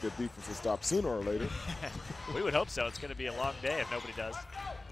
their defense will stop sooner or later. we would hope so. It's going to be a long day if nobody does.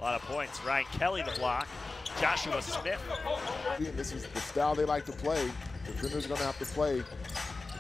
A lot of points. Ryan Kelly the block. Joshua Smith. This is the style they like to play. D-Fenders are going to have to play.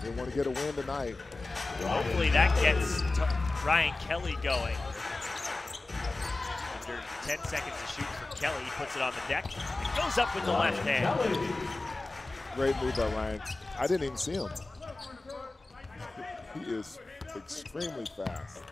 They want to get a win tonight. Hopefully that gets Ryan Kelly going. Under 10 seconds to shoot for Kelly. He puts it on the deck. It goes up with the left hand. Great move by Ryan. I didn't even see him. He is extremely fast.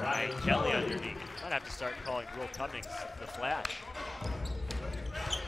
Ryan Kelly underneath. Might have to start calling Will Cummings the flash.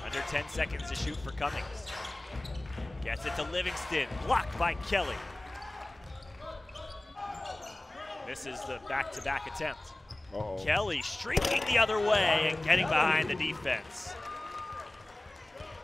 Under 10 seconds to shoot for Cummings. Gets it to Livingston. Blocked by Kelly. This is the back-to-back -back attempt. Uh -oh. Kelly streaking the other way and getting behind the defense.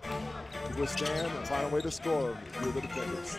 To withstand and find a way to score through the defenders.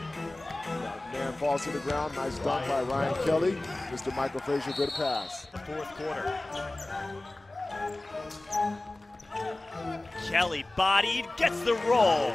Man falls to the ground. Nice dunk by Ryan Kelly. Mr. Michael Frazier, good pass. The fourth quarter. Kelly bodied, gets the roll.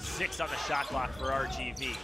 Six on the shot clock for RGV.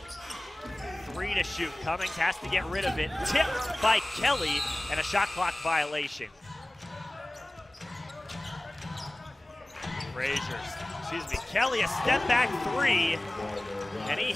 Three to shoot. Cummings has to get rid of it. Tipped by Kelly and a shot clock violation. Frazier, excuse me, Kelly a step back three, and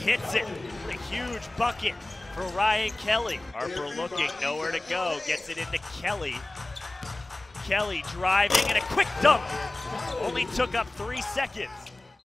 hits it. A huge bucket for Ryan Kelly. Harper looking, nowhere to go, gets it into Kelly. Kelly driving and a quick dunk. Only took up three seconds.